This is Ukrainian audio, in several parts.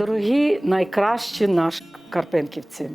Дорогі найкращі наші карпенківці,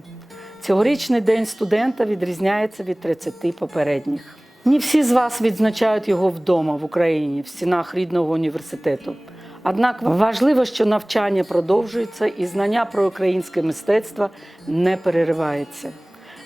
цьогорічний день студента відрізняється від 30 попередніх. Не всі з вас відзначають його вдома в Україні, в стінах рідного університету. Однак важливо, що навчання продовжується і знання про українське мистецтво не переривається.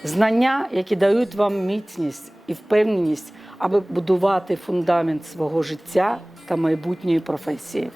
Знання, які дають вам міцність і впевненість, аби будувати фундамент свого життя та майбутньої професії.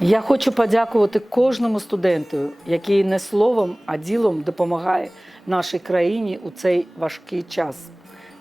Я хочу подякувати кожному студенту, який не словом, а ділом допомагає нашій країні у цей важкий час.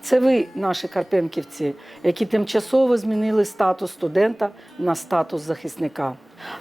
Це ви, наші карпенківці, які тимчасово змінили статус студента на статус захисника.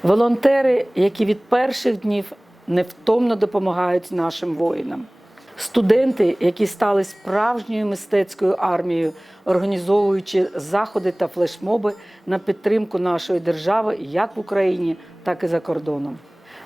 Волонтери, які від перших днів невтомно допомагають нашим воїнам. Студенти, які стали справжньою мистецькою армією, організовуючи заходи та флешмоби на підтримку нашої держави як в Україні, так і за кордоном.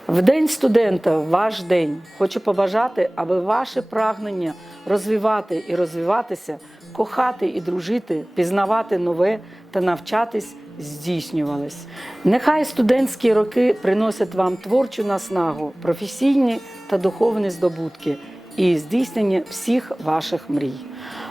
В День студента, ваш день, хочу побажати, аби ваше прагнення розвивати і розвиватися, кохати і дружити, пізнавати нове та навчатись здійснювались. Нехай студентські роки приносять вам творчу наснагу, професійні та духовні здобутки і здійснення всіх ваших мрій.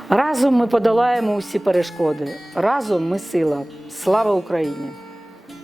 Разом ми подолаємо усі перешкоди. Разом ми сила. Слава Україні!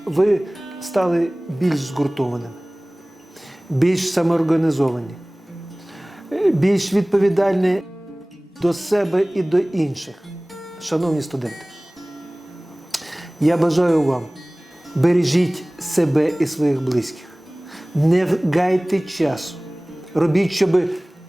ви стали більш згуртованими, більш самоорганізовані, більш відповідальні до себе і до інших. Шановні студенти, я бажаю вам, бережіть себе і своїх близьких, не гайте часу. Робіть щоб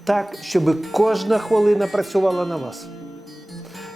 так, щоб кожна хвилина працювала на вас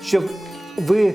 щоб ви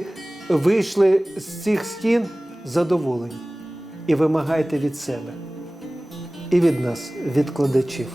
вийшли з цих стін задоволені і вимагайте від себе і від нас, відкладачів,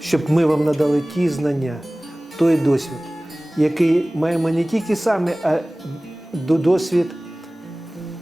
щоб ми вам надали ті знання, той досвід, який маємо не тільки самі, а досвід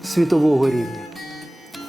світового рівня.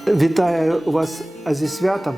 Вітаю вас зі святом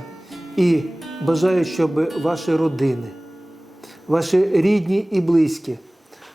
і бажаю, щоб ваші родини, ваші рідні і близькі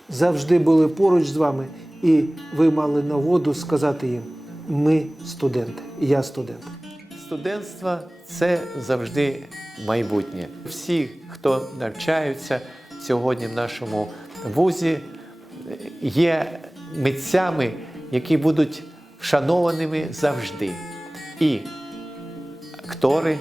завжди були поруч з вами, і ви мали нагоду сказати їм: ми студенти, я студент. Студентство це завжди майбутнє. Всі, хто навчаються сьогодні в нашому вузі, є митцями, які будуть вшанованими завжди. І актори,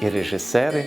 і режисери,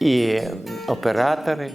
і оператори,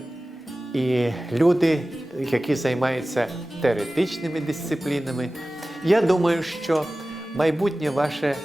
і люди, які займаються теоретичними дисциплінами. Я думаю, що майбутнє ваше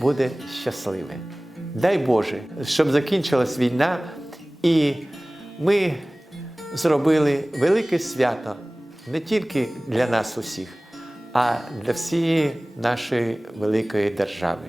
буде щасливе. Дай Боже, щоб закінчилась війна, і ми зробили велике свято не тільки для нас усіх, а для всієї нашої великої держави.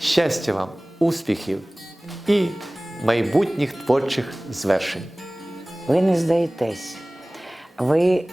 Щастя вам, успіхів і майбутніх творчих звершень. Ви не здаєтесь, ви е,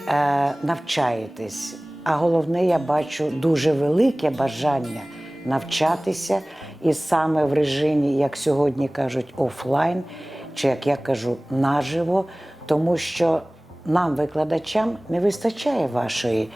навчаєтесь. А головне, я бачу дуже велике бажання навчатися, і саме в режимі, як сьогодні кажуть, офлайн, чи як я кажу, наживо, тому що нам, викладачам, не вистачає вашої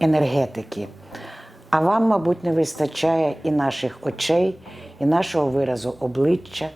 енергетики. А вам, мабуть, не вистачає і наших очей, і нашого виразу обличчя.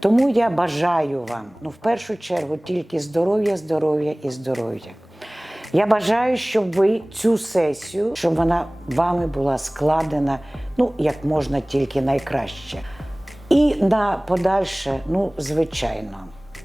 Тому я бажаю вам, ну, в першу чергу, тільки здоров'я, здоров'я і здоров'я. Я бажаю, щоб ви цю сесію, щоб вона вами була складена, ну, як можна тільки найкраще. І на подальше, ну, звичайно,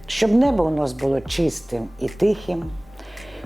щоб небо у нас було чистим і тихим,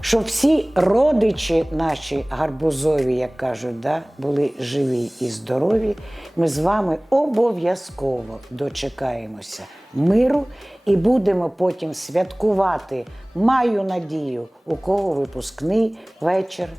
щоб всі родичі наші гарбузові, як кажуть, да, були живі і здорові. Ми з вами обов'язково дочекаємося миру і будемо потім святкувати. Маю надію, у кого випускний вечір,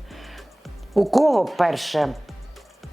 у кого 1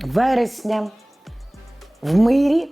вересня в мирі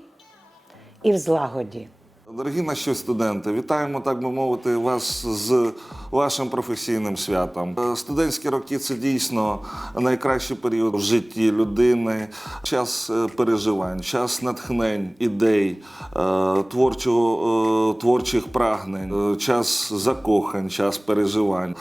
і в злагоді. Дорогі наші студенти, вітаємо, так би мовити, вас з вашим професійним святом. Е, Студентські роки це дійсно найкращий період в житті людини, час е, переживань, час натхнень, ідей, е, творчого, творчих прагнень, час закохань, час переживань.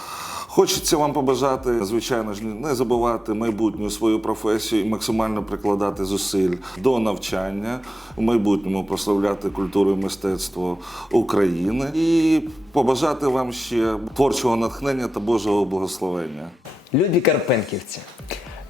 Хочеться вам побажати, звичайно ж, не забувати майбутню свою професію і максимально прикладати зусиль до навчання, в майбутньому прославляти культуру і мистецтво України і побажати вам ще творчого натхнення та Божого благословення. Любі Карпенківці,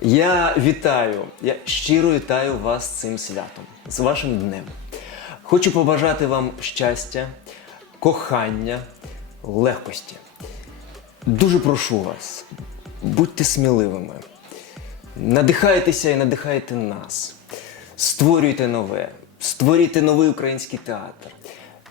я вітаю, я щиро вітаю вас цим святом, з вашим днем. Хочу побажати вам щастя, кохання, легкості. Дуже прошу вас, будьте сміливими, надихайтеся і надихайте нас, створюйте нове, створюйте новий український театр.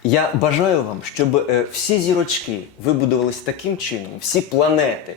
Я бажаю вам, щоб е, всі зірочки вибудувались таким чином, всі планети,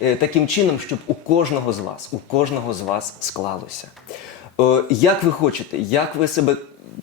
е, таким чином, щоб у кожного з вас, у кожного з вас склалося. Е, Як ви хочете, як ви себе,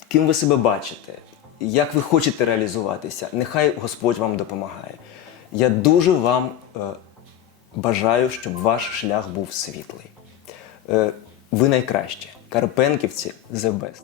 ким ви себе бачите, як ви хочете реалізуватися, нехай Господь вам допомагає. Я дуже вам е, бажаю, щоб ваш шлях був світлий. Е, ви найкращі. Карпенківці the best.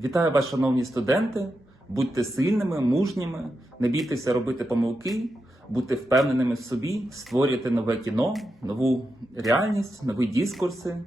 Вітаю вас, шановні студенти. Будьте сильними, мужніми, не бійтеся робити помилки, будьте впевненими в собі, створюйте нове кіно, нову реальність, нові дискурси. Е,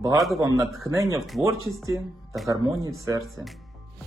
Багато вам натхнення в творчості та гармонії в серці.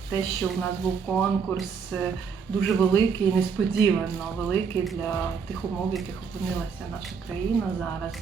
Те, що в нас був конкурс е, дуже великий, несподівано великий для тих умов, в яких опинилася наша країна зараз.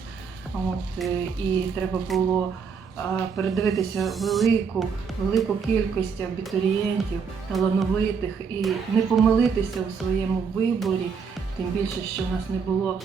От, е, і треба було передивитися велику, велику кількість абітурієнтів, талановитих і не помилитися у своєму виборі, тим більше, що в нас не було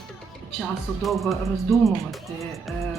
часу довго роздумувати. Е,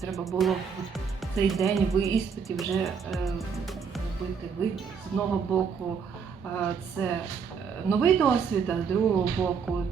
Треба було цей день в іспиті вже е, вибір. З одного боку, е, це е, новий досвід, а з другого боку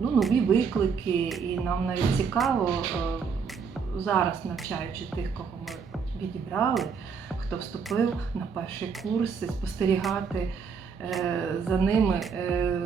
ну, нові виклики. І нам навіть цікаво е, зараз, навчаючи тих, кого ми відібрали, хто вступив на перші курси, спостерігати. Е, За ними е,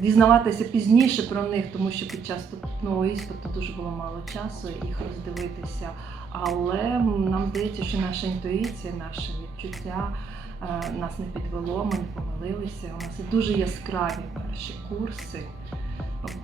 дізнаватися пізніше про них, тому що під час вступного іспиту дуже було мало часу їх роздивитися. Але нам здається, що наша інтуїція, наше відчуття е, нас не підвело, ми не помилилися. У нас дуже яскраві перші курси,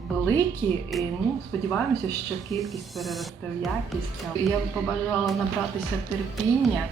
великі, і ну, сподіваємося, що кількість переросте в якість. Я б побажала набратися терпіння,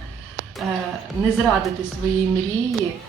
не зрадити свої мрії,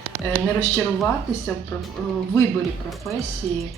не розчаруватися в проф- виборі професії.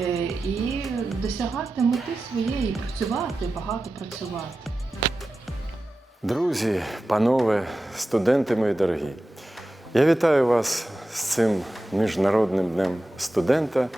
е, І досягати мети своєї, працювати, багато працювати. Друзі, панове, студенти мої дорогі, я вітаю вас з цим міжнародним днем студента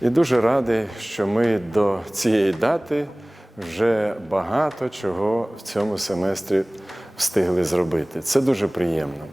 і дуже радий, що ми до цієї дати вже багато чого в цьому семестрі встигли зробити. Це дуже приємно.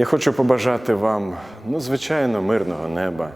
Я хочу побажати вам, ну, звичайно, мирного неба,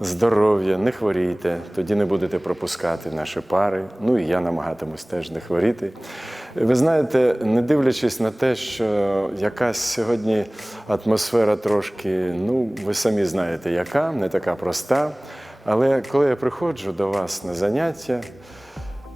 здоров'я, не хворійте, тоді не будете пропускати наші пари. Ну і я намагатимусь теж не хворіти. Ви знаєте, не дивлячись на те, що якась сьогодні атмосфера трошки, ну, ви самі знаєте, яка, не така проста. Але коли я приходжу до вас на заняття,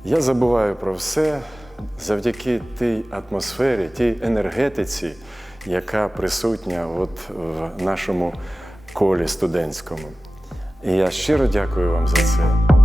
я забуваю про все завдяки тій атмосфері, тій енергетиці, яка присутня от в нашому колі студентському. І я щиро дякую вам за це.